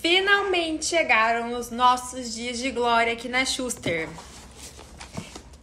Finalmente chegaram os nossos dias de glória aqui na Schuster.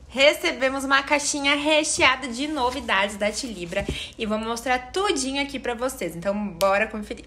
Recebemos uma caixinha recheada de novidades da Tilibra e vou mostrar tudinho aqui pra vocês. Então, bora conferir.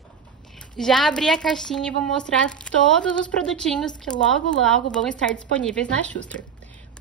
Já abri a caixinha e vou mostrar todos os produtinhos que logo logo vão estar disponíveis na Schuster.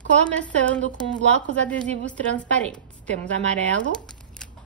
Começando com blocos adesivos transparentes. Temos amarelo,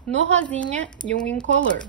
no rosinha e um incolor.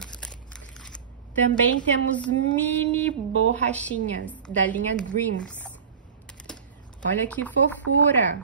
Também temos mini borrachinhas da linha Dreams. Olha que fofura!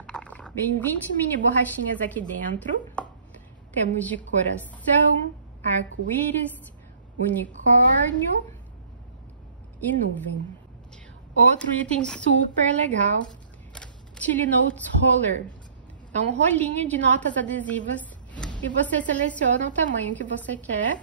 Vem 20 mini borrachinhas aqui dentro. Temos de coração, arco-íris, unicórnio e nuvem. Outro item super legal, Chili Notes Roller. É um rolinho de notas adesivas e você seleciona o tamanho que você quer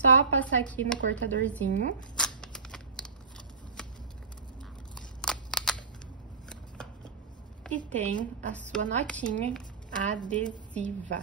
só passar aqui no cortadorzinho. E tem a sua notinha adesiva.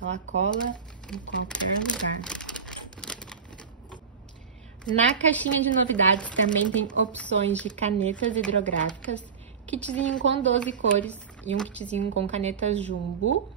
Ela cola em qualquer lugar. Na caixinha de novidades também tem opções de canetas hidrográficas, kitzinho com 12 cores e um kitzinho com caneta jumbo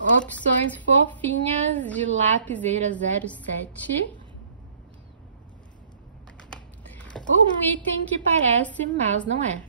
opções fofinhas de lapiseira 07. Um item que parece, mas não é.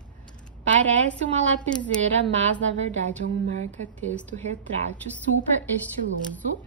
Parece uma lapiseira, mas na verdade é um marca-texto retrátil super estiloso.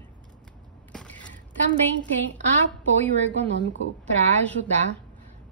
Também tem apoio ergonômico para ajudar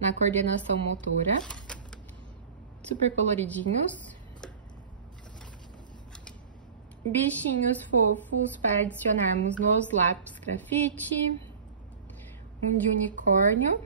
na coordenação motora. Super coloridinhos bichinhos fofos para adicionarmos nos lápis grafite, um de unicórnio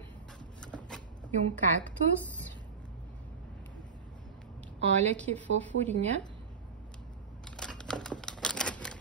e um cactus. Olha que fofurinha.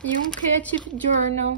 E um Creative Journal,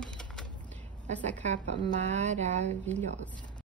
essa capa maravilhosa.